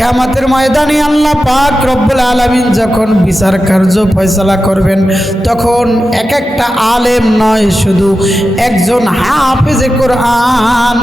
কেয়ামতের ময়দানে আল্লাহ পাক রব্বুল আলমিন যখন বিচার কার্য ফয়সলা করবেন, তখন এক একটা আলেম নয়, শুধু একজন হাফেজে কোরআন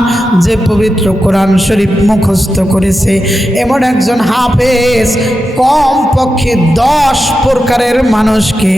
যে পবিত্র কোরআন শরীফ মুখস্থ করেছে। এমন একজন হাফেজ কম পক্ষে দশ প্রকারের মানুষকে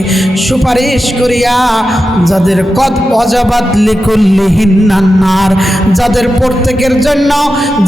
সুপারিশ করিয়া, যাদের কদ অজাবাত লিকুল্লিহিন্নার যাদের প্রত্যেকের জন্য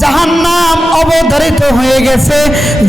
জাহান্নাম অবধারিত হয়ে গেছে।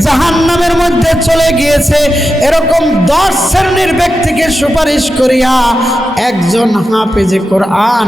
জাহান্নামের মধ্যে চলে গিয়েছে। এরকম দশ শ্রেণির ব্যক্তিকে সুপারিশ করিয়া একজন হাফেজে কোরআন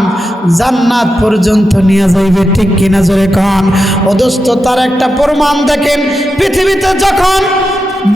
জান্নাত পর্যন্ত নিয়ে যাইবে। ঠিক কিনা জোরে কন? অদস্ত তার একটা প্রমাণ দেখেন। পৃথিবীতে যখন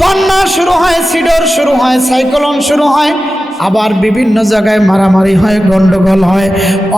বন্যা শুরু হয়, সিডর শুরু হয়, সাইক্লোন শুরু হয় আবার বিভিন্ন জায়গায় মারামারি হয়, গন্ডগোল হয়,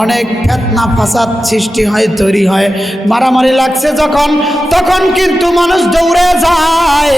অনেক ফেতনা ফাসাদ সৃষ্টি হয়, তৈরি হয়। মারামারি লাগছে যখন, তখন কিন্তু মানুষ দৌড়ে যায়।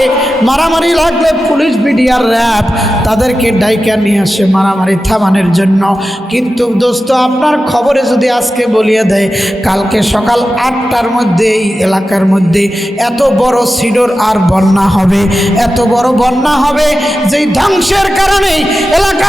মারামারি লাগলে পুলিশ, বিডিআর, র্যাব তাদেরকে ডাইকা নিয়ে আসে মারামারি থামানোর জন্য। কিন্তু দোস্ত, আপনার খবরে যদি আজকে বলিয়ে দেয়, কালকে সকাল আটটার মধ্যে এই এলাকার মধ্যে এত বড় সিডর আর বন্যা হবে, এত বড় বন্যা হবে, যেই ধ্বংসের কারণে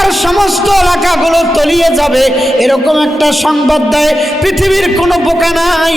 এলাকার সমস্ত এলাকাগুলো তলিয়ে যাবে, এরকম একটা সংবাদ দেয়, পৃথিবীর কোনো বোকা নাই।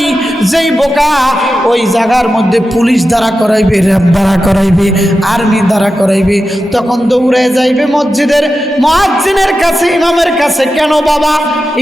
যেই বোকা ওই জায়গার মধ্যে পুলিশ দ্বারা করাইবে, র্যাব দ্বারা করাইবে, আর্মি দ্বারা করাইবে, তখন দৌড়ে যাইবে মসজিদের মহাজ্জিনের কাছে, ইমামের কাছে। কেন বাবা?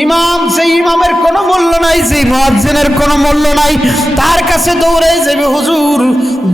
ইমাম সেই ইমামের কোনো মূল্য নাই সেই মহাজ্জিনের কোনো মূল্য নাই, তার কাছে দৌড়ে যাবে হুজুর,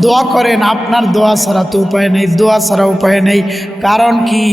দোয়া করেন, আপনার দোয়া ছাড়া তো উপায় নেই, দোয়া ছাড়া উপায় নেই। কারণ কি?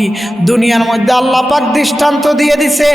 দুনিয়ার মধ্যে আল্লাহ পাক দৃষ্টান্ত দিয়ে দিছে,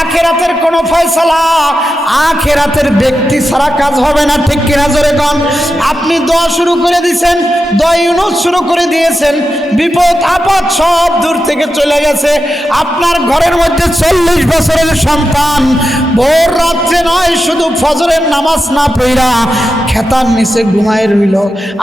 আখেরাতের কোনো ফয়সালা, আখেরাতের ব্যক্তি ছাড়া কাজ হবে না, ঠিক কিনা জোরে কন? আপনি দোয়া শুরু করে দিছেন দোয়া ইউনুস শুরু করে দিয়েছেন, বিপদ, আপদ সব দূর থেকে চলে গেছে। আপনার ঘরের মধ্যে চল্লিশ বছরের সন্তান, ভোর রাত্রে নয়, শুধু ফজরের নামাজ না পড়া খেতার নিচে ঘুমায় রইল।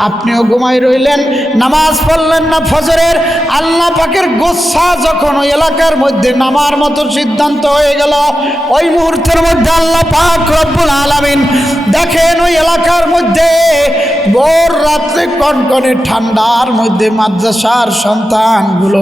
আপনিও ঘুমায় রইলেন, নামাজ পড়লেন না ফজরের, আল্লাহ পাকের গোসা যখন ওই এলাকার মধ্যে নামার মতো সিদ্ধান্ত হয়ে গেল, ওই মুহূর্তের মধ্যে আল্লাহ পাক রব্বুল আলামিন দেখেন ওই এলাকার মধ্যে ভোর রাত্রে কনকনে ঠান্ডার মধ্যে মাদ্রাসার সন্তানগুলো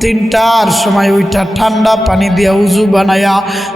তিনটার সময় ওইটা ঠান্ডা পানি দিয়ে উজু বানায়া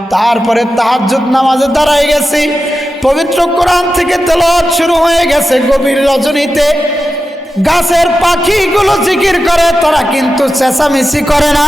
তারপরে তাহাজুদ নামাজে দাঁড়ায় গেছি। পবিত্র কোরআন থেকে তেলত শুরু হয়ে গেছে গভীর রজনীতে। গাছের পাখিগুলো জিকির করে, তারা কিন্তু চেঁচামেচি করে না।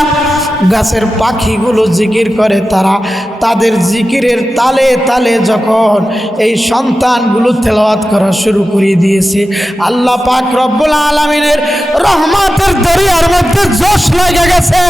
গাছের পাখিগুলো জিকির করে তারা তাদের জিকিরের তালে তালে যখন এই সন্তানগুলো তেলাওয়াত করা শুরু করে দিয়েছে, আল্লাহ পাক রব্বুল আলমিনের রহমাতের দরিয়ার মধ্যে জোশ লেগে গেছে।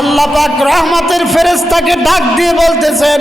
আল্লাহ পাক রহমাতের ফেরেস্তাকে ডাক দিয়ে বলতেছেন,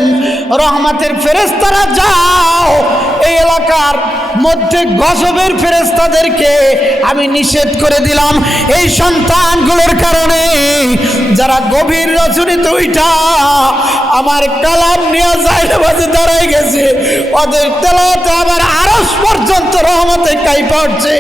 রহমাতের ফেরেস্তারা যাও, এই এলাকার মধ্যে গজবের ফেরেস্তাদেরকে আমি নিষেধ করে দিলাম এই সন্তানগুলোর কারণে। যারা গভীর রচনিত ওইটা আমার কালাম নিয়ে যায় বাজে দাঁড়াই গেছে, ওদের তেলাতে আবার আরস পর্যন্ত রহমতে কাই পড়ছে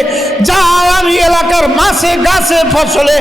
যা আমি এলাকার মাছে গাছে ফসলে,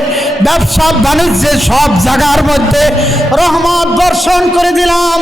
ব্যবসা বাণিজ্যে সব জায়গার মধ্যে রহমত বর্ষণ করে দিলাম।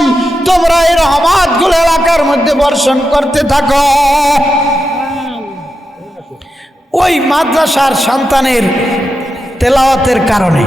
তোমরা এই রহমতগুলো এলাকার মধ্যে বর্ষণ করতে থাকো। ওই মাদ্রাসার সন্তানের তেলাওয়াতের কারণে।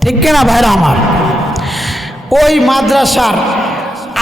ঠিক কিনা ভাইরা আমার? ওই মাদ্রাসার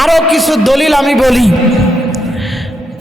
আরও কিছু দলিল আমি বলি।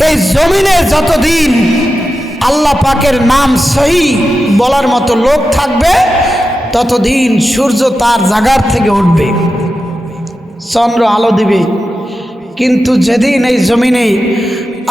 এই জমিনে যতদিন আল্লাহ পাকের নাম সহি বলার মতো লোক থাকবে, ততদিন সূর্য তার জাগার থেকে উঠবে। চন্দ্র আলো দিবে। কিন্তু যেদিন এই জমিনে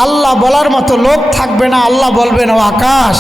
আল্লাহ বলার মতো লোক থাকবে না, আল্লাহ বলবেন ও আকাশ,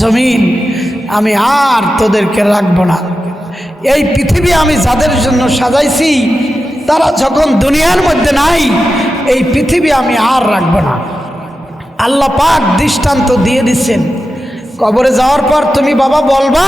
জমিন, আমি আর তোদেরকে রাখব না। এই পৃথিবী আমি যাদের জন্য সাজাইছি, তারা যখন দুনিয়ার মধ্যে নাই, এই পৃথিবী আমি আর রাখব না। আল্লাহ পাক দৃষ্টান্ত দিয়ে দিচ্ছেন কবরে যাওয়ার পর তুমি বাবা বলবা,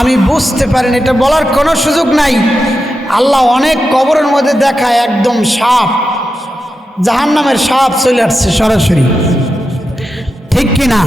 আমি বুঝতে পারিনি। এটা বলার কোনো সুযোগ নাই। আল্লাহ অনেক কবরের মধ্যে দেখায়, একদম সাপ জাহান নামের সাপ চলে আসছে সরাসরি। ঠিক কি না?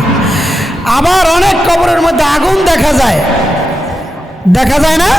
আবার অনেক কবরের মধ্যে আগুন দেখা যায়। দেখা যায় না?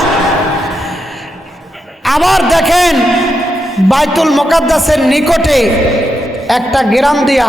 আবার দেখেন বাইতুল মোকাদ্দাসের নিকটে একটা গ্রাম দিয়া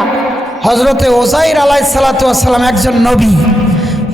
হজরতে ওজাইর আলাই সালাতাম একজন নবী,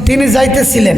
তিনি যাইতেছিলেন।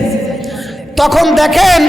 তখন দেখেন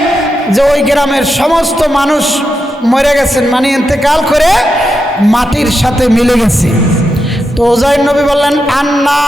যে ওই গ্রামের সমস্ত মানুষ মরে গেছেন। মানে ইন্তেকাল করে মাটির সাথে মিলে গেছে। তো ওজাইর নবী বললেন, আন্না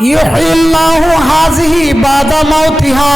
ইউহিল্লাহু হাজিহি বাদা মাউতিহা।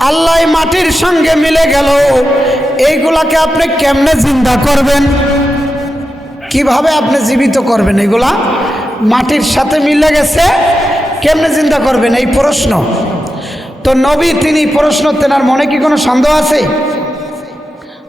আল্লাহ মাটির সঙ্গে মিলে গেল। এইগুলাকে আপনি কেমনে জিন্দা করবেন? কীভাবে আপনি জীবিত করবেন এগুলা? মাটির সাথে মিলে গেছে, কেমনে চিন্তা করবেন? এই প্রশ্ন। তো নবী তিনি প্রশ্ন তেনার মনে কি কোনো সন্দেহ আছে?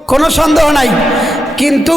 কোনো সন্দেহ নাই। কিন্তু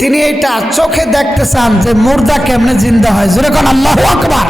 তিনি এটা চোখে দেখতে চান যে মুর্দা কেমনে জিন্দা হয়। যেরকম আল্লাহ আকবার।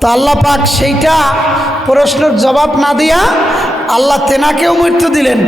তো আল্লাহ পাক সেইটা প্রশ্নের জবাব না দিয়া আল্লাহ তেনাকেও মৃত্যু দিলেন।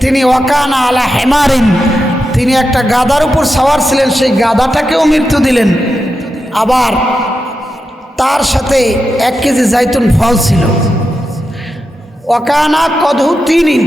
তিনি ওয়াকানা আলা হেমারিন। তিনি একটা গাদার উপর সাওয়ার ছিলেন, সেই গাদাটাকেও মৃত্যু দিলেন। আবার তার সাথে এক কেজি জাইতুন ফল ছিল। অকানা কধু তিনিন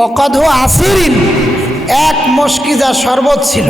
অকধু আসিরিন এক মস্কিজা শরবত ছিল।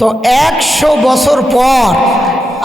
তো একশো বছর পর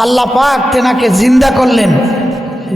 আল্লাহ পাক তেনাকে জিন্দা করলেন।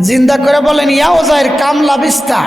জিন্দা করে বলেন ইয়াও যায় কামলা বিস্তা,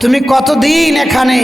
তুমি কতদিন এখানে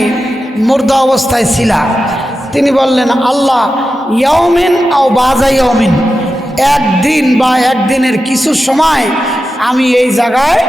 মুর্দা অবস্থায় ছিলা? তিনি বললেন, আল্লাহ ইয়মিন আও বাজা ইয়মিন একদিন বা একদিনের কিছু সময় আমি এই জায়গায়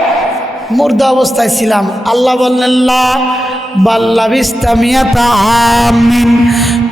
মুর্দা অবস্থায় ছিলাম। আল্লাহ বললেন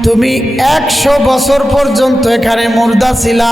তুমি একশো বছর পর্যন্ত এখানে মুর্দা ছিলা।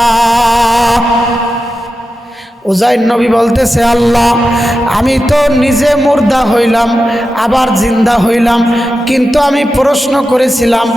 উজাইর নবী বলতেছে, আল্লাহ, আমি তো নিজে মুর্দা হইলাম, আবার জিন্দা হইলাম, কিন্তু আমি প্রশ্ন করেছিলাম,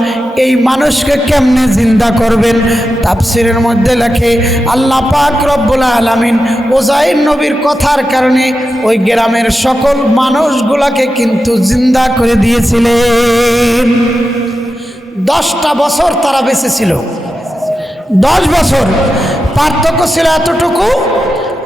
এই মানুষকে কেমনে জিন্দা করবেন? তাফসিরের মধ্যে লেখে, আল্লাহ পাক রব্বুল আলামিন ওজাইর নবীর কথার কারণে ওই গ্রামের সকল মানুষগুলাকে কিন্তু জিন্দা করে দিয়েছিলেন। দশটা বছর তারা বেঁচে ছিল। দশ বছর পার্থক্য ছিল এতটুকু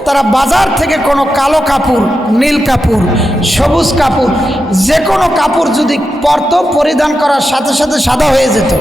তারা বাজার থেকে কোনো কালো কাপড়, নীল কাপড়, সবুজ কাপড়, যে কোনো কাপড় যদি পরত, পরিধান করার সাথে সাথে সাদা হয়ে যেত।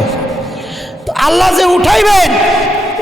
তো আল্লাহ যে উঠাইবেন,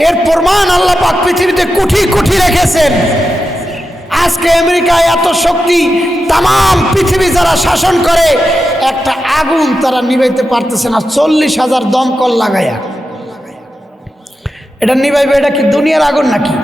এর প্রমাণ আল্লাহ পাক পৃথিবীতে কুঠি কুঠি রেখেছেন। আজকে আমেরিকায় এত শক্তি তাম পৃথিবী যারা শাসন করে, একটা আগুন তারা নিবাইতে পারতেছে না, চল্লিশ হাজার দমকল লাগাইয়া এটা নিবাইবে এটা কি দুনিয়ার আগুন নাকি?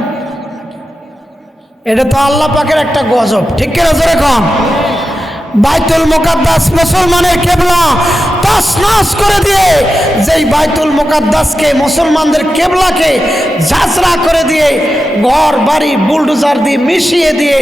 এটা তো আল্লাহ পাকের একটা গজব। ঠিক কিনা জোরে কম বাইতুল মোকাদ্দাস মুসলমানের কেবলা তাস নাস করে দিয়ে, যেই বাইতুল মোকাদ্দাসকে মুসলমানদের কেবলাকে ঝাঁচড়া করে দিয়ে, ঘর, বাড়ি, বুলডোজার দিয়ে মিশিয়ে দিয়ে,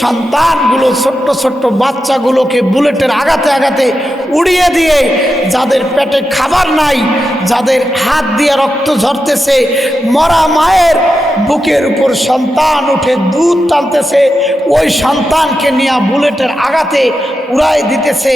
সন্তানগুলো, ছোট্ট ছোট্ট বাচ্চাগুলোকে বুলেটের আঘাতে আঘাতে উড়িয়ে দিয়ে, যাদের পেটে খাবার নাই, যাদের হাত দিয়ে রক্ত ঝরতেছে, মরা মায়ের বুকের উপর সন্তান উঠে দুধ টানতেছে, ওই সন্তানকে নিয়ে বুলেটের আঘাতে উড়াই দিতেছে।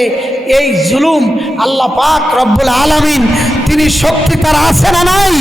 এই জুলুম আল্লাহ পাক রব্বুল আলামিন, তিনি শক্তি তার আছে না নাই?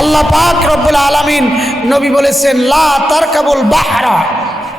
আল্লাহ পাক রব্বুল আলামিন নবী বলেছেন, লা তার কাবুল বাহারা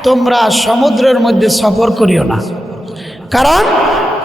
তোমরা সমুদ্রের মধ্যে সফর করিও না। কারণ,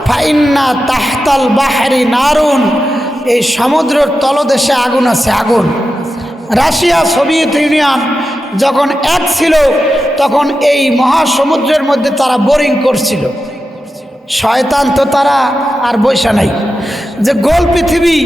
ফাইন্না তাহতাল বাহারি নারুন, এই সমুদ্রের তলদেশে আগুন আছে, আগুন। রাশিয়া, সোভিয়েত ইউনিয়ন যখন এক ছিল, তখন এই মহাসমুদ্রের মধ্যে তারা বোরিং করছিল। শয়তান তো তারা আর বৈশা নাই। যে গোল পৃথিবী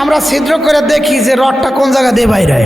আমরা ছিদ্র করে দেখি যে রডটা কোন জায়গা দিয়ে বাইরে।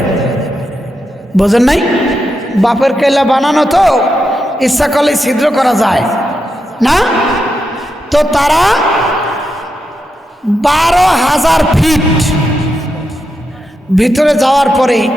বোঝেন নাই? বাপের কেলা বানানো তো ইচ্ছা করলে ছিদ্র করা যায়, না? তো তারা বারো হাজার ফিট ভিতরে যাওয়ার পরে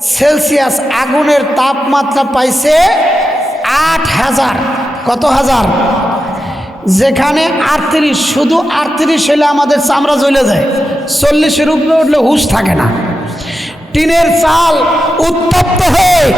সেলসিয়াস আগুনের তাপমাত্রা পাইছে আট হাজার। কত হাজার? যেখানে আটত্রিশ, শুধু আটত্রিশ হলে আমাদের চামড়া জ্বলে যায়। চল্লিশের উপরে উঠলে হুশ থাকে না। টিনের চাল উত্তপ্ত হয়ে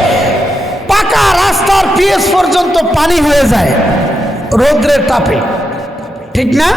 পাকা রাস্তার পিএস পর্যন্ত পানি হয়ে যায় রৌদ্রের তাপে। ঠিক না?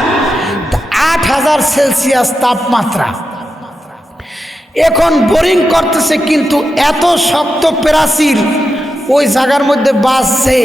আট হাজার সেলসিয়াস তাপমাত্রা। এখন বোরিং করতেছে কিন্তু এত শক্ত প্রাচীর ওই জায়গার মধ্যে বাসছে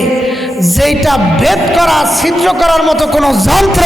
যেটা ভেদ করা, ছিদ্র করার মতো কোনো যন্ত্র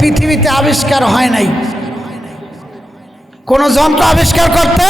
পৃথিবীতে আবিষ্কার হয় নাই। কোনো যন্ত্র আবিষ্কার করতে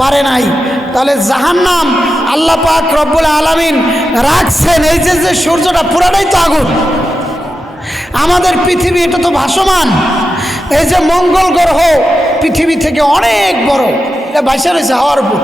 পারে নাই। তাহলে জাহান্নাম আল্লাহ পাক রব্বুল আলামিন রাখছেন, এই যে যে সূর্যটা পুরাটাই তো আগুন। আমাদের পৃথিবী এটা তো ভাসমান। এই যে মঙ্গল গ্রহ পৃথিবী থেকে অনেক বড়। এটা বাইসা রয়েছে হাওয়ার উপর।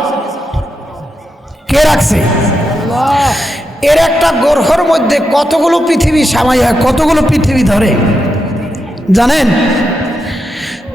কে রাখছে? এর একটা গ্রহর মধ্যে কতগুলো পৃথিবী সামাইয়া কতগুলো পৃথিবী ধরে? জানেন?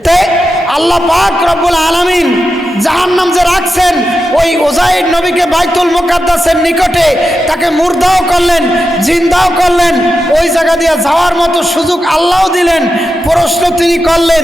তে আল্লাহ পাক রব্বুল আলামিন জাহান্নাম যে রাখছেন, ওই ওজাইর নবীকে বাইতুল মুকাদ্দাসের নিকটে তাকে মুর্দাও করলেন, জিন্দাও করলেন, ওই জায়গা দিয়ে যাওয়ার মতো সুযোগ আল্লাহও দিলেন, প্রশ্ন তিনি করলেন,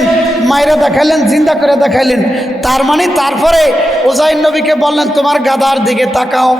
মায়েরা দেখাইলেন, জিন্দা করে দেখাইলেন। তার মানে তারপরে ওজাইর নবীকে বললেন, তোমার গাদার দিকে তাকাও।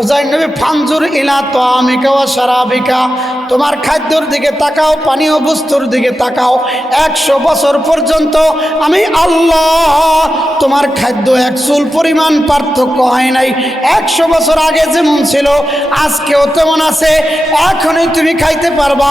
ওজাইর নবী, ফানজুর ইলা তো আমিকা ও সারাবিকা তোমার খাদ্যর দিকে তাকাও, পানীয় বস্তুর দিকে তাকাও। একশো বছর পর্যন্ত আমি আল্লাহ, তোমার খাদ্য এক চুল পরিমাণ পার্থক্য হয় নাই। একশো বছর আগে যেমন ছিল, আজকেও তেমন আছে। এখনই তুমি খাইতে পারবা,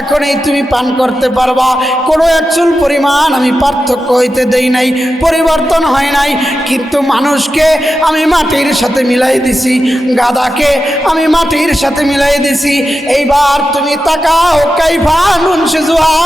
এখনই তুমি পান করতে পারবা। কোনো এক চুল পরিমাণ আমি পার্থক্য হইতে দেই নাই, পরিবর্তন হয় নাই। কিন্তু মানুষকে আমি মাটির সাথে মিলাই দিছি গাদাকে আমি মাটির সাথে মিলাই দিছি। এইবার তুমি তাকাও, কাইফা নুন সিজুহা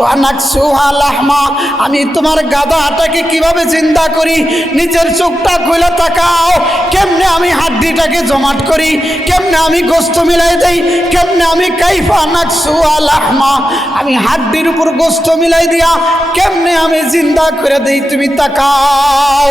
ওয়া নাকসুহা লাহমা। আমি তোমার গাদাটাকে কীভাবে চিন্তা করি? নিজের চোখটা খুলে তাকাও। কেমনে আমি হাড্ডিটাকে জমাট করি? কেমনে আমি গোস্ত মিলাই দেই? কেমনে আমি কাইফা নাকসুহা লাহমা? আমি হাড্ডির উপর গোস্ত মিলাই দিয়া কেমনে আমি জিন্দা করে দেই তুমি তাকাও?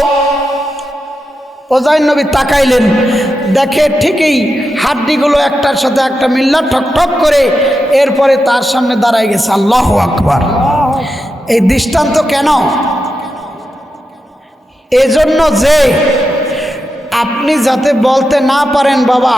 ওজাইন নবী, তাকাইলেন। দেখে ঠিকই হাড্ডিগুলো একটার সাথে একটা মিল্লা ঠক ঠক করে এরপরে তার সামনে দাঁড়ায় গেছে। আল্লাহ আকবার। এই দৃষ্টান্ত কেন? এজন্য যে আপনি যাতে বলতে না পারেন, বাবা,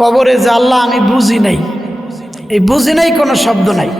কবরে যে আল্লাহ, আমি বুঝি নাই। এই বুঝি নাই কোনো শব্দ নাই।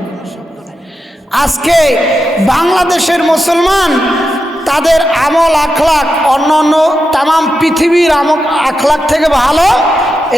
আজকে বাংলাদেশের মুসলমান তাদের আমল, আখলাক, অন্য অন্য তাম পৃথিবীর আমল, আখলাক থেকে ভালো।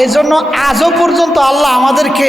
এই জন্য আজও পর্যন্ত আল্লাহ আমাদেরকে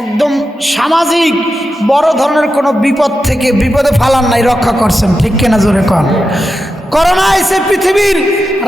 একদম সামাজিক বড় ধরনের কোনো বিপদ থেকে বিপদে ফালান নাই, রক্ষা করছেন। ঠিক কিনা জোরে কন? করোনা এসে পৃথিবীর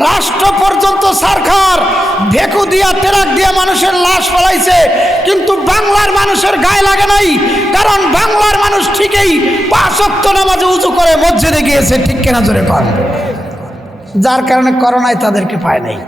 রাষ্ট্র পর্যন্ত সরকার ভেকু দিয়া টেরাক দিয়া মানুষের লাশ ফলাইছে। কিন্তু বাংলার মানুষের গায়ে লাগে নাই। কারণ বাংলার মানুষ ঠিকই পাঁচক্ত নামাজে উঁচু করে মসজিদে গিয়েছে। ঠিক কেনা জোরে কন? যার কারণে করোনায় তাদেরকে পায় নাই।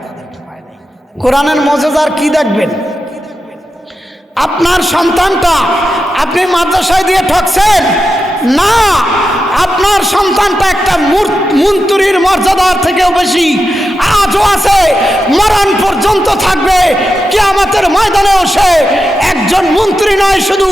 কোরআনের মজাদার কি দেখবেন? আপনার সন্তানটা আপনি মাদ্রাসায় দিয়ে ঠকছেন? না আপনার সন্তানটা একটা মন্ত্রীর মর্যাদার থেকেও বেশি। আজও আছে, মরণ পর্যন্ত থাকবে। কে আমাদের ময়দানেও সে একজন মন্ত্রী নয় শুধু,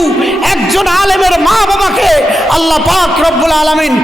একজন আলেমের মা বাবাকে আল্লাহ পাক রব্বুল আলমিন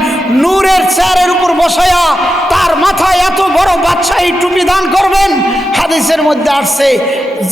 নূরের চেয়ারের উপর বসায়া তার মাথায় এত বড় বাদশাহী টুপি দান করবেন। হাদিসের মধ্যে আসছে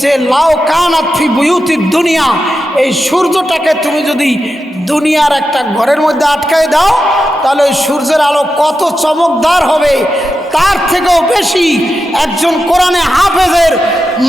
যে লাও কানাত ফি বুয়ুতির দুনিয়া এই সূর্যটাকে তুমি যদি দুনিয়ার একটা ঘরের মধ্যে আটকায় দাও, তাহলে ওই সূর্যের আলো কত চমকদার হবে। তার থেকেও বেশি একজন কোরআনে হাফেজের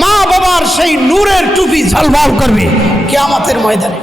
মা বাবার সেই নূরের টুপি ঝলভাল করবে কেয়ামতের ময়দানে।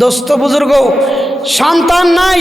দোস্ত বুজুর্গ, সন্তান নাই,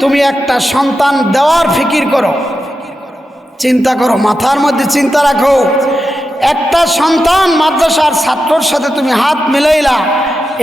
তুমি একটা সন্তান দেওয়ার ফিকির করো। চিন্তা করো, মাথার মধ্যে চিন্তা রাখো। একটা সন্তান মাদ্রাসার ছাত্রর সাথে তুমি হাত মিলাইলা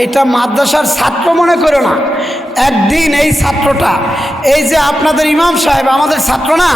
এটা মাদ্রাসার ছাত্র মনে করো না। একদিন এই ছাত্রটা, এই যে আপনাদের ইমাম সাহেব, আমাদের ছাত্র না?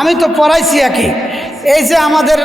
আমি তো পড়াইছি একই। এই যে আমাদের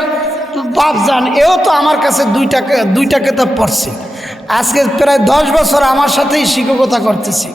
বাপ যান এও তো আমার কাছে দুইটা দুইটা কেতাব পড়ছে। আজকে প্রায় দশ বছর আমার সাথেই শিক্ষকতা করতেছি।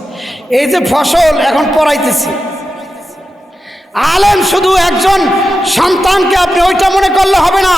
এই যে ফসল এখন পড়াইতেছি। আলেম শুধু একজন সন্তানকে আপনি ওইটা মনে করলে হবে না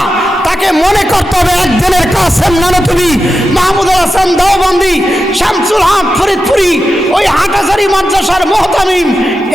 তাকে মনে করতে হবে একজনের কাসেম তুমি মাহমুদুল হাসান দাওবন্দি শামসুল হাম ফরিদপুরি ওই হাটাসারি মাদ্রাসার মোহতামিম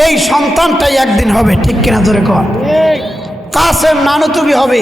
এই সন্তানটাই একদিন হবে ঠিক কিনা ধরে কর কাসেম নানতুবি হবে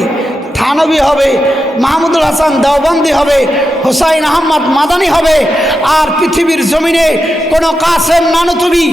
থানবী হবে, মাহমুদুল হাসান দেওবন্দি হবে, হুসাইন আহমদ মাদানি হবে, আর পৃথিবীর জমিনে কোনো কাসেম নানুতুবি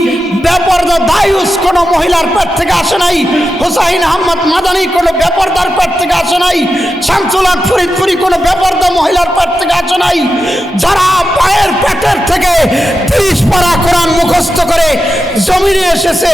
বেপর্দা দায়ুস কোনো মহিলার পেট থেকে আসে নাই, হুসাইন আহমদ মাদানি কোনো বেপর্দার পেট থেকে আসে নাই শামসুলাক ফরিদপুরি কোনো বেপর্দা মহিলার পেট থেকে আসে নাই, যারা পায়ের পেটের থেকে তিরিশ পারা কোরআন মুখস্থ করে জমিনে এসেছে,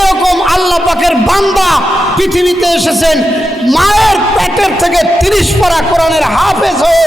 এরকম আল্লাহ পাকের বান্দা পৃথিবীতে এসেছেন মায়ের পেটের থেকে তিরিশ পারা কোরআনের হাফেজ হয়ে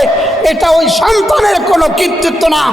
এটা ওই সন্তানের কোনো কৃতিত্ব না।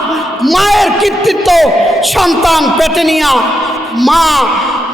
মায়ের কৃতিত্ব সন্তান পেটে নিয়া মা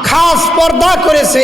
খাস পর্দা করেছে।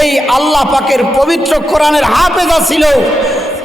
এই আল্লাহ পাকের পবিত্র কোরআনের হাফেজা ছিল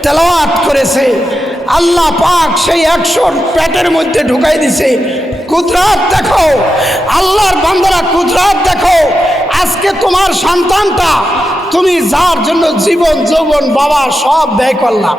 তেলাওয়াত করেছে। আল্লাহ পাক সেই একশো পেটের মধ্যে ঢুকাই দিছে। কুদরাত দেখো, আল্লাহর বান্দারা কুদরাত দেখো, আজকে তোমার সন্তানটা তুমি যার জন্য জীবন, যৌবন, বাবা সব ব্যয় করলাম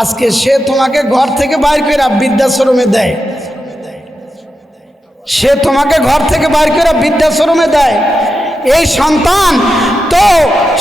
আজকে সে তোমাকে ঘর থেকে বাইর করে বৃদ্ধাশ্রমে দেয়। সে তোমাকে ঘর থেকে বাইর করে বৃদ্ধাশ্রমে দেয়। এই সন্তান তো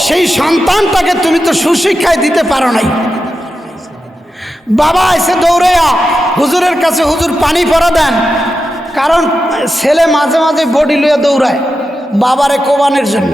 সেই সন্তানটাকে তুমি তো সুশিক্ষায় দিতে পারো নাই। বাবা এসে দৌড়াইয়া হুজুরের কাছে হুজুর পানি পরা দেন, কারণ ছেলে মাঝে মাঝে বডি লইয়া দৌড়ায়, বাবারে কোবানের জন্য।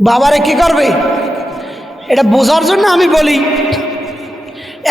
বাবারে কি করবে? এটা বোঝার জন্য আমি বলি,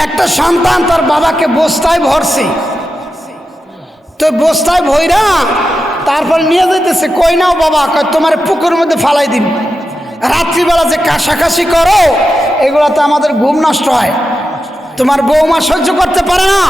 একটা সন্তান তার বাবাকে বস্তায় ভরছে। তো বস্তায় ভইরা তারপর নিয়ে যেতেছে কই নাও বাবা তোমার পুকুরের মধ্যে ফালাই দিন রাত্রিবেলা যে কাশাকাশি করো, এগুলোতে আমাদের ঘুম নষ্ট হয়। তোমার বৌমা সহ্য করতে পারে না।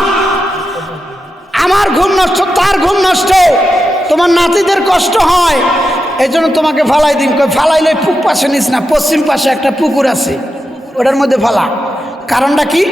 আমার ঘুম নষ্ট, তার ঘুম নষ্ট। তোমার নাতিদের কষ্ট হয়। এই জন্য তোমাকে ফালাই দিন ফালাইলে পুক পাশে নিস না, পশ্চিম পাশে একটা পুকুর আছে। ওটার মধ্যে ফালা। কারণটা কি?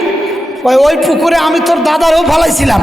ওই পুকুরে আমি তোর দাদারও ফালাইছিলাম।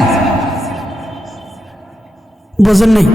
বোঝেন নেই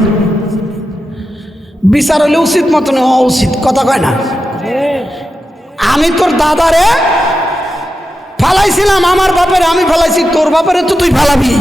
বিচার হলে উচিত মতন হওয়া উচিত, কথা কয় না? আমি তোর দাদারে ফালাইছিলাম, আমার বাপেরে আমি ফালাইছি, তোর বাপেরে তো তুই ফালাবি।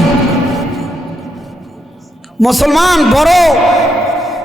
মুসলমান, বড়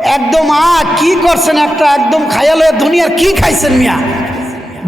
একদম, আ, কি করছেন একটা একদম খাইয়ালো দুনিয়ার কি খাইছেন মিয়া?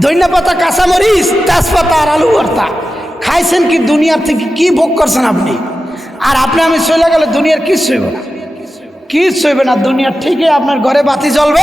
ধন্যা পাতা কাঁচামরিচ, তেজপাতা আর আলু ভর্তা। খাইছেন কি দুনিয়ার থেকে কি ভোগ করছেন আপনি? আর আপনি আমি চলে গেলে দুনিয়ার কি হইব না। কি হইবে না, দুনিয়ার ঠিকই আপনার ঘরে বাতি জ্বলবে,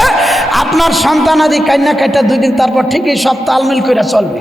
আপনার সন্তান আদি কান্না কাটা দুই দিন তারপর ঠিকই সব তালমিল করে চলবে।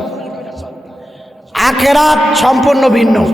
আখেরাত সম্পূর্ণ ভিন্ন।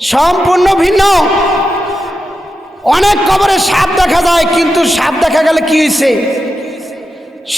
সম্পূর্ণ ভিন্ন। অনেক কবরে সাপ দেখা যায়, কিন্তু সাপ দেখা গেলে কি হয়েছে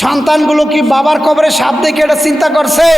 সন্তানগুলো কি বাবার কবরে সাপ দেখে এটা চিন্তা করছে?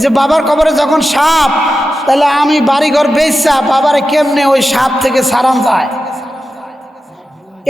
যে বাবার কবরে যখন সাপ, তাহলে আমি বাড়িঘর বেচা বাবারে কেমনে ওই সাপ থেকে সারান যায়?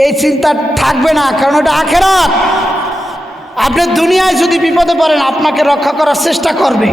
এই চিন্তা থাকবে না, কারণ ওটা আখেরাত। আপনি দুনিয়ায় যদি বিপদে পড়েন, আপনাকে রক্ষা করার চেষ্টা করবে।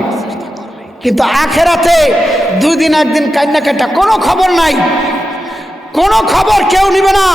কিন্তু আখেরাতে দুই দিন, একদিন কান্না কাটা কোনো খবর নাই। কোনো খবর কেউ নিবে না।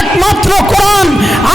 একমাত্র কোরআন,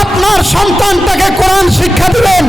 আপনার সন্তানটাকে কোরআন শিক্ষা দিবেন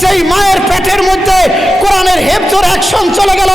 যেই মায়ের পেটের মধ্যে কোরআনের হেফজোর অ্যাকশন চলে গেল,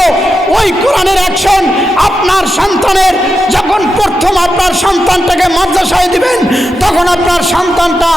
ওই কোরআনের অ্যাকশন আপনার সন্তানের, যখন প্রথম আপনার সন্তানটাকে মাদ্রাসায় দিবেন, তখন আপনার সন্তানটা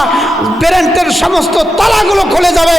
পেরেন্টের সমস্ত তালাগুলো খুলে যাবে।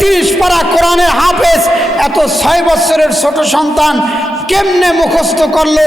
তিরিশ পারা কোরআনের হাফেজ, এত ছয় বছরের ছোট সন্তান কেমনে মুখস্থ করল?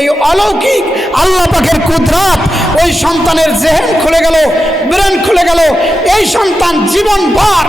এই অলৌকিক আল্লাহ পাখের কুদরাত। ওই সন্তানের জেহেন খুলে গেল, ব্রেন খুলে গেল। এই সন্তান জীবনভর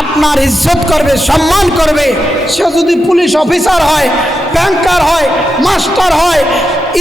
আপনার ইজ্জত করবে, সম্মান করবে। সে যদি পুলিশ অফিসার হয়, ব্যাংকার হয়, মাস্টার হয়,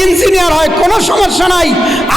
ইঞ্জিনিয়ার হয়, কোনো সমস্যা নাই।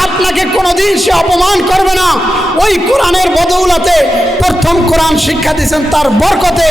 আপনাকে কোনোদিন সে অপমান করবে না। ওই কোরআনের বদৌলাতে প্রথম কোরআন শিক্ষা দিয়েছেন, তার বরকতে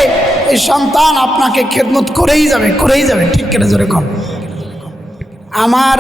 এই সন্তান আপনাকে খেদমত করেই যাবে করেই যাবে। ঠিক কেটে জোরে কম আমার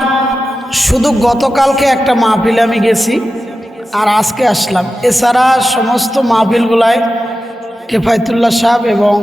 শুধু গতকালকে একটা মাহফিলে আমি গেছি আর আজকে আসলাম। এছাড়া সমস্ত মাহফিলগুলায় কেফায়তুল্লাহ সাহেব এবং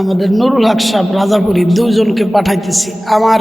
আমাদের নুরুল হক সাহেব রাজাপুরি দুজনকে পাঠাইতেছি। আমার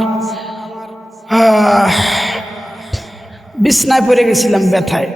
বিছনায় পড়ে গেছিলাম ব্যথায়।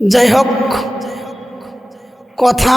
যাই হোক, কথা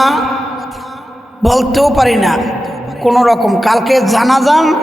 বলতেও পারি না। কোনো রকম। কালকে জানাজান,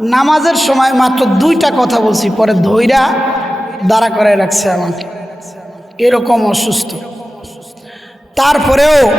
নামাজের সময় মাত্র দুইটা কথা বলছি, পরে ধৈরা দাঁড়া করে রাখছে আমাকে। এরকম অসুস্থ। তারপরেও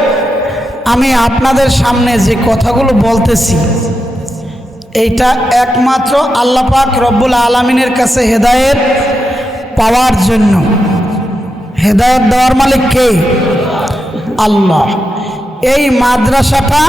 আমি আপনাদের সামনে যে কথাগুলো বলতেছি, এইটা একমাত্র আল্লাপাক রব্বুল আলমিনের কাছে হেদায়েত পাওয়ার জন্য। হেদায়েত দেওয়ার মালিক কে? আল্লাহ। এই মাদ্রাসাটা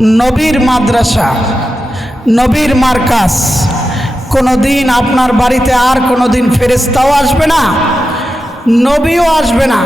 নবীর মাদ্রাসা, নবীর মার্কাস কোনো দিন আপনার বাড়িতে আর কোনো দিন ফেরেস্তাও আসবে না, নবীও আসবে না।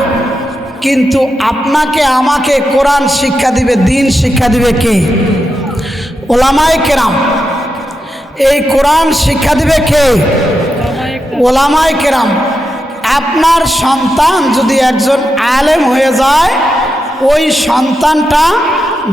কিন্তু আপনাকে, আমাকে কোরআন শিক্ষা দিবে, দিন শিক্ষা দিবে কে? ওলামায় কেরাম। এই কোরআন শিক্ষা দিবে কে? ওলামায় কেরাম। আপনার সন্তান যদি একজন আলেম হয়ে যায় ওই সন্তানটা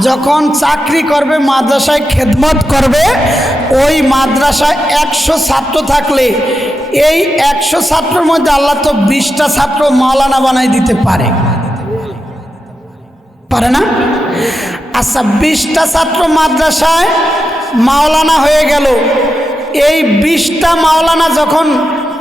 যখন চাকরি করবে, মাদ্রাসায় খেদমত করবে, ওই মাদ্রাসায় একশো ছাত্র থাকলে, এই একশো ছাত্রের মধ্যে আল্লাহ তো বিশটা ছাত্র মাওলানা বানাই দিতে পারে। পারে না? আচ্ছা বিশটা ছাত্র মাদ্রাসায় মাওলানা হয়ে গেল। এই বিশটা মাওলানা যখন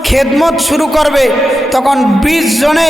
খেদমত শুরু করবে, তখন বিশ জনে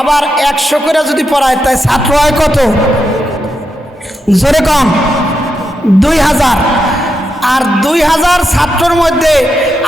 আবার একশো করে যদি পড়ায়, তাই ছাত্র হয় কত? জোরে কম। দুই হাজার। আর দুই হাজার ছাত্রর মধ্যে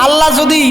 আল্লাহ যদি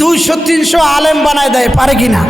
দুইশো, তিনশো আলেম বানায় দেয়, পারে কি না?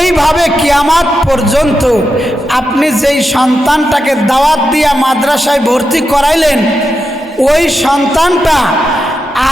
এইভাবে কিয়ামাত পর্যন্ত আপনি যেই সন্তানটাকে দাওয়াত দিয়া মাদ্রাসায় ভর্তি করাইলেন, ওই সন্তানটা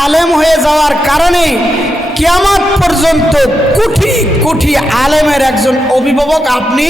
আলেম হয়ে যাওয়ার কারণে কিয়ামাত পর্যন্ত কোটি কোটি আলেমের একজন অভিভাবক আপনি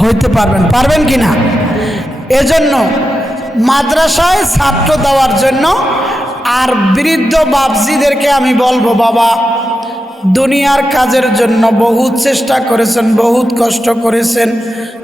হইতে পারবেন। পারবেন কি না এজন্য মাদ্রাসায় ছাত্র দেওয়ার জন্য আর বৃদ্ধ বাপজিদেরকে আমি বলব, বাবা দুনিয়ার কাজের জন্য বহুত চেষ্টা করেছেন, বহুত কষ্ট করেছেন।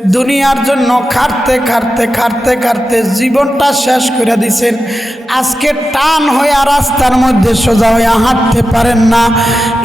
দুনিয়ার জন্য খাটতে খাটতে খাটতে খাটতে জীবনটা শেষ করে দিছেন। আজকে টান হয়ে রাস্তার মধ্যে সোজা হয়ে হাঁটতে পারেন না।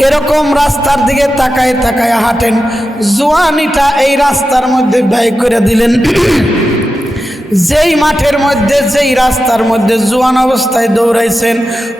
এরকম রাস্তার দিকে তাকায় তাকায় হাঁটেন। জোয়ানিটা এই রাস্তার মধ্যে ব্যয় করে দিলেন। যেই মাঠের মধ্যে, যেই রাস্তার মধ্যে জোয়ান অবস্থায় দৌড়াইছেন,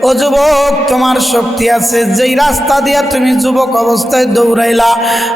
ও যুবক, তোমার শক্তি আছে। যেই রাস্তা দিয়া তুমি যুবক অবস্থায় দৌড়াইলা,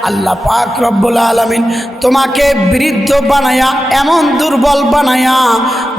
আল্লাহ পাক রব্বুল আলমিন তোমাকে বৃদ্ধ বানায়া, এমন দুর্বল বানায়া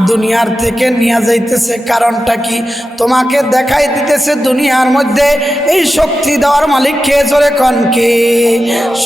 দুনিয়ার থেকে নিয়ে যাইতেছে। কারণটা কি? তোমাকে দেখাই দিতেছে দুনিয়ার মধ্যে, এই শক্তি দেওয়ার মালিক কে? জোরে কনকে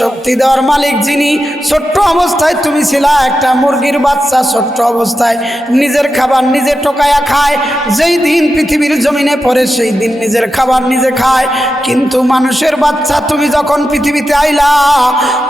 শক্তি দেওয়ার মালিক যিনি, ছোট্ট অবস্থায় তুমি ছিলা, একটা মুরগির বাচ্চা, ছোট্ট অবস্থায় নিজের খাবার নিজে টোকায়া খায়, যেই দিন পৃথিবীর জমিনে পড়ে সেই দিন নিজের খাবার নিজে খায়। কিন্তু মানুষের বাচ্চা, তুমি যখন পৃথিবীতে আইলা,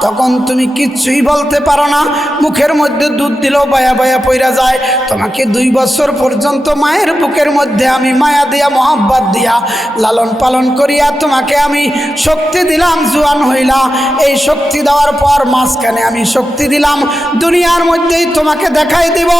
তখন তুমি কিচ্ছুই বলতে পারো না। মুখের মধ্যে দুধ দিলেও বায়া বায়া পইরা যায়। তোমাকে দুই বছর পর্যন্ত মায়ের বুকের মধ্যে আমি মায়া দিয়া, মহাব্বাত দিয়া লালন পালন করিয়া তোমাকে আমি শক্তি দিলাম, জোয়ান হইলা। এই শক্তি দেওয়ার পর মাঝখানে আমি শক্তি দিলাম। দুনিয়ার মধ্যেই তোমাকে দেখাই দিব।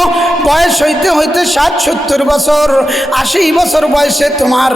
বয়স হইতে হইতে ষাট, সত্তর বছর, আশি বছর বয়সে তোমার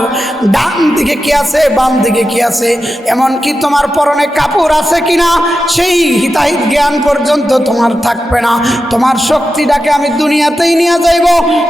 ডান দিকে কি আছে, বাম দিকে কি আছে? এমনকি তোমার পরনে কাপড় আছে কিনা, সেই হিতাহিত জ্ঞান পর্যন্ত তোমার থাকবে না। তোমার শক্তিটাকে আমি দুনিয়াতেই নিয়ে যাইব।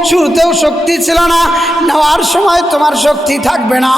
শুরুতেও শক্তি ছিল না, নেওয়ার সময় তোমার শক্তি থাকবে না।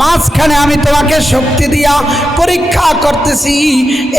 মাঝখানে আমি তোমাকে শক্তি দিয়া পরীক্ষা করতেছি।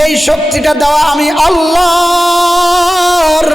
এই শক্তিটা দেওয়া আমি আল্লাহর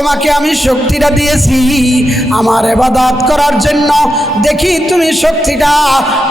তোমাকে আমি শক্তিটা দিয়েছি আমার এবাদাত করার জন্য। দেখি তুমি শক্তিটা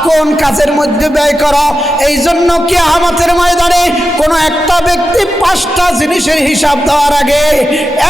কোন কাজের মধ্যে ব্যয় করো। এই জন্য কি আমাদের ময়দানে কোনো একটা ব্যক্তি পাঁচটা জিনিসের হিসাব দেওয়ার আগে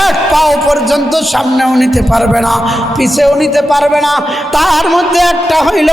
এক পাও পর্যন্ত সামনেও নিতে পারবে না, পিছেও নিতে পারবে না। তার মধ্যে একটা হইল,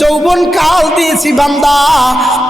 যৌবন কাল দিয়েছি বান্দা।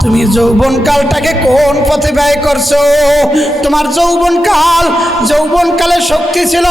তুমি যৌবন কালটাকে কোন পথে ব্যয় করছ? তোমার যৌবন কাল, যৌবন কালে শক্তি ছিল,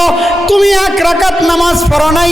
তুমি এক রাকাত নামাজ পড়ো নাই,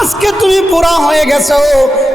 আজকে তুমি পুরা হয়ে গেছো,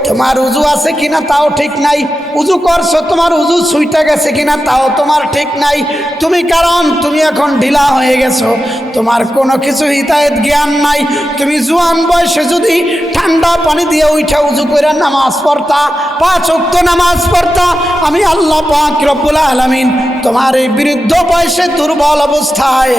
তোমার উজু আছে কিনা তাও ঠিক নাই। উজু করছ, তোমার উজু ছুইটা গেছে কিনা তাও তোমার ঠিক নাই। তুমি কারণ, তুমি এখন ঢিলা হয়ে গেছো। তোমার কোনো কিছু হিতায়ত জ্ঞান নাই। তুমি জোয়ান বয়সে যদি ঠান্ডা পানি দিয়ে উঠা উজু করে নামাজ পড়তা, পাঁচ উক্ত নামাজ পড়তা, আমি আল্লাহ পাক রব্বুল আলমিন তোমার এই বৃদ্ধ বয়সে দুর্বল অবস্থায়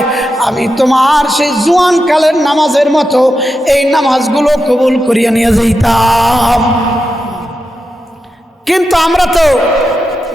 আমি তোমার সেই জোয়ান কালের নামাজের মতো এই নামাজগুলো কবুল করিয়া নিয়ে যেতাম কিন্তু আমরা তো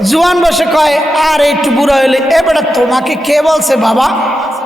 জোয়ান বসে কয়, আর একটু বুড়ো হইলে এবারে তোমাকে কে বলছে বাবা?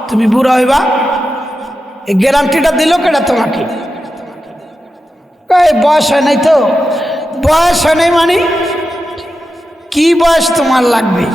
তুমি বুড়া হইবা? এই গ্যারান্টিটা দিল কেটা তোমাকে? বয়স হয় নাই তো? বয়স হয় নাই মানে? কি বয়স তোমার লাগবে?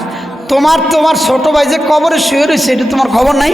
তোমার তোমার ছোট ভাই যে কবরে শুয়ে রয়েছে, এটা তোমার খবর নাই?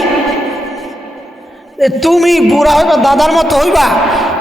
এ তুমি বুড়া হইবা, দাদার মতো হইবা?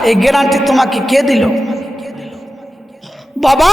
এই গ্যারান্টি তোমাকে কে দিল? বাবা,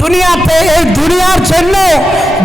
দুনিয়াতে এই দুনিয়ার জন্য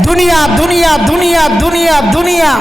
দুনিয়া দুনিয়া দুনিয়া দুনিয়া দুনিয়া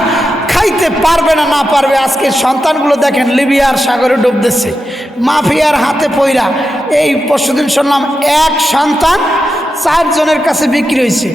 খাইতে পারবে না না পারবে। আজকে সন্তানগুলো দেখেন লিবিয়ার সাগরে ডুবতেছে, মাফিয়ার হাতে পইরা। এই পরশুদিন শুনলাম এক সন্তান চারজনের কাছে বিক্রি হয়েছে।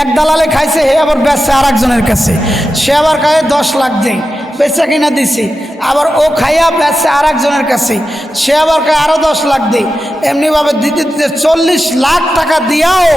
এক দালালে খাইছে হে আবার বেচছে আর একজনের কাছে। সে আবার খায় দশ লাখ দেয় বেচা কিনা দিছি। আবার ও খাইয়া বেচছে আর একজনের কাছে। সে আবার আরও দশ লাখ দিই এমনিভাবে দিতে দিতে চল্লিশ লাখ টাকা দিয়াও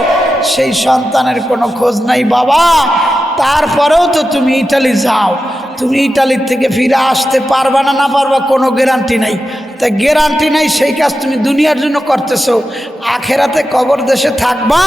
সেই সন্তানের কোনো খোঁজ নাই বাবা। তারপরেও তো তুমি ইটালি যাও। তুমি ইটালির থেকে ফিরে আসতে পারবা না না পারবা, কোনো গ্যারান্টি নাই। তা গ্যারান্টি নাই, সেই কাজ তুমি দুনিয়ার জন্য করতেছো। আখেরাতে কবর দেশে থাকবা।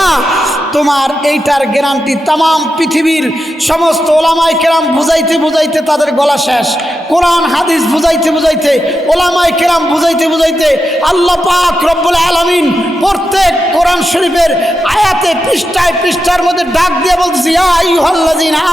তোমার এইটার গ্যারান্টি তাম পৃথিবীর সমস্ত ওলামাই কেরাম বুঝাইতে বুঝাইতে তাদের গলা শেষ। কোরআন, হাদিস বুঝাইতে বুঝাইতে ওলামাই কেরাম বুঝাইতে বুঝাইতে আল্লাহ পাক রব্বুল আলমিন প্রত্যেক কোরআন শরীফের আয়াতে পৃষ্ঠায় পৃষ্ঠার মধ্যে ডাক দিয়ে বলতেছি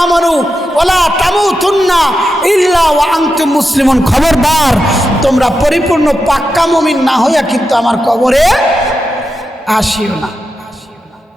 আমানু ওলা তামুতুন্না ইল্লা ওয়া আনতুম মুসলিমুন। খবরদার, তোমরা পরিপূর্ণ পাক্কা মুমিন না হইয়া কিন্তু আমার কবরে আসিও না।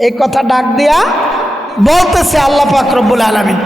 এই কথা ডাক দিয়া বলতেছে আল্লাহ রব্বুল আলমিন,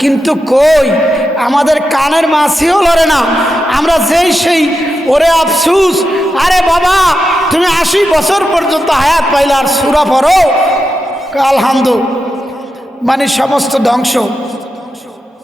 কিন্তু কই? আমাদের কানের মাছিও লড়ে না। আমরা যেই সেই, ওরে আফসুস, আরে বাবা, তুমি আশি বছর পর্যন্ত হায়াত পাইলে আর সুরা পড়ো? আলহামদু মানে সমস্ত ধ্বংস।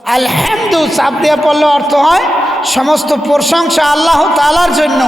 আলহামদু, চাপ দিয়ে পড়লে অর্থ হয়। সমস্ত প্রশংসা আল্লাহ তালার জন্য।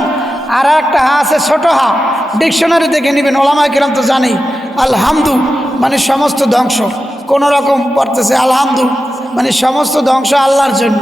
আর একটা হা আছে, ছোট হা। ডিকশনারি দেখে নেবেন, ওলামায় কিরাম তো জানেই। আলহামদু মানে সমস্ত ধ্বংস। কোন রকম পড়তেছে আলহামদু মানে সমস্ত ধ্বংস আল্লাহর জন্য।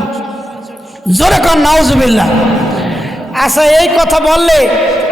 জোরে কর নাউজুবিল্লাহ। আচ্ছা এই কথা বললে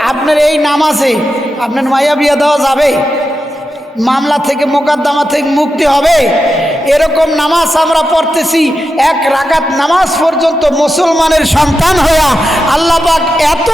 আপনার এই নামাজে আপনার মাইয়া বিয়া দেওয়া যাবে? মামলা থেকে, মোকদ্দমা থেকে মুক্তি হবে? এরকম নামাজ আমরা পড়তেছি, এক রাগাত নামাজ পর্যন্ত মুসলমানের সন্তান হইয়া আল্লাহবাক এত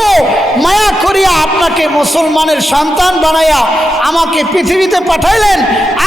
মায়া করিয়া আপনাকে মুসলমানের সন্তান বানাইয়া আমাকে পৃথিবীতে পাঠাইলেন,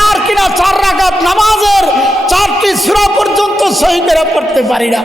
আর কিনা চার রাগাত নামাজের চারটি সুরা পর্যন্ত সহি করে পড়তে পারি না।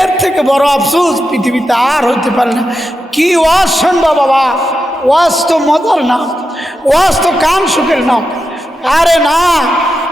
এর থেকে বড় আফসোস পৃথিবীতে আর হইতে পারে না। কি ওয়াজ শুনবা বাবা? ওয়াজ তো মজার নাম, ওয়াজ তো কান সুখের নাম। আরে না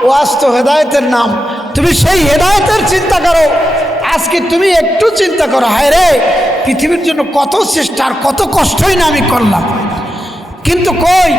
ওয়াজ তো হেদায়তের নাম। তুমি সেই হেদায়তের চিন্তা করো। আজকে তুমি একটু চিন্তা করো, হায় রে, পৃথিবীর জন্য কত চেষ্টা আর কত কষ্টই না আমি করলাম। কিন্তু কই,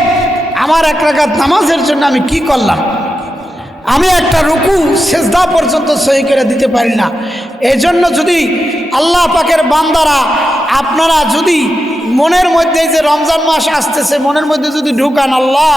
আমার এক রাগাত নামাজের জন্য আমি কি করলাম? আমি একটা রুকু সেজদা পর্যন্ত সহি করে দিতে পারি না। এজন্য যদি আল্লাহ পাকের বান্দারা, আপনারা যদি মনের মধ্যে যে রমজান মাস আসতেছে, মনের মধ্যে যদি ঢুকান, আল্লাহ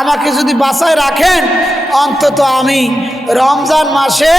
আমাকে যদি বাসায় রাখেন অন্তত আমি রমজান মাসে,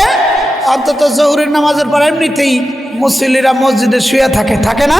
অন্তত জহুরের নামাজের পর এমনিতেই মুসল্লিরা মসজিদে শুয়ে থাকে থাকে না?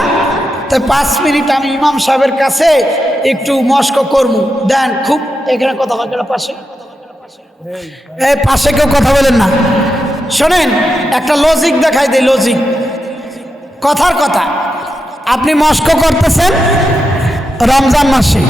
তাই পাঁচ মিনিট আমি ইমাম সাহেবের কাছে একটু মস্ক করব। দেন, খুব এখানে কথা হয় পাশে। এই পাশে কেউ কথা বলেন না। শোনেন, একটা লজিক দেখাই দেয় লজিক কথার কথা, আপনি মস্ক করতেছেন রমজান মাসে।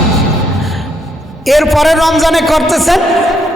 এরপরে রমজানে করতেছেন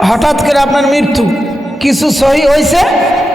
হঠাৎ করে আপনার মৃত্যু। কিছু সহি হয়েছে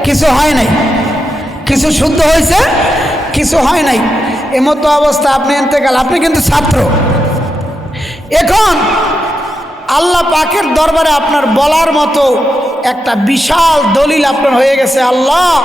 কিছু হয় নাই। কিছু শুদ্ধ হয়েছে কিছু হয় নাই। এমতো অবস্থা আপনি এতেকাল। আপনি কিন্তু ছাত্র। এখন আল্লাহ পাকের দরবারে আপনার বলার মতো একটা বিশাল দলিল আপনার হয়ে গেছে, আল্লাহ,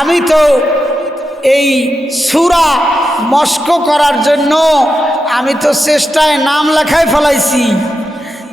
আমি তো এই সুরা মস্ক করার জন্য আমি তো চেষ্টায় নাম লেখায় ফেলাইছি।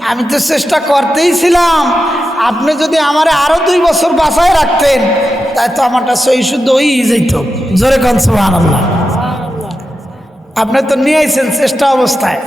আমি তো চেষ্টা করতেই ছিলাম। আপনি যদি আমার আরও দুই বছর বাসায় রাখতেন, তাই তো আমারটা সই শুদ্ধ হয়েই যেত। জোরে কনসমান আল্লাহ আপনি তো নিয়ে আইছেন চেষ্টা অবস্থায়।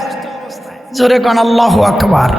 জোরে কন, আল্লাহ আকবার।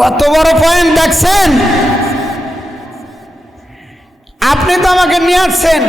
কত বড় পয়েন্ট দেখছেন? আপনি তো আমাকে নিয়ে আসছেন।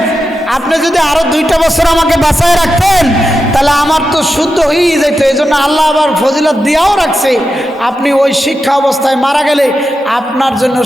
আপনি যদি আরও দুইটা বছর আমাকে বাঁচায় রাখতেন তাহলে আমার তো শুদ্ধ হয়েই যেত এই জন্য আল্লাহ আবার ফজিলত দিয়াও রাখছে। আপনি ওই শিক্ষা অবস্থায় মারা গেলে আপনার জন্য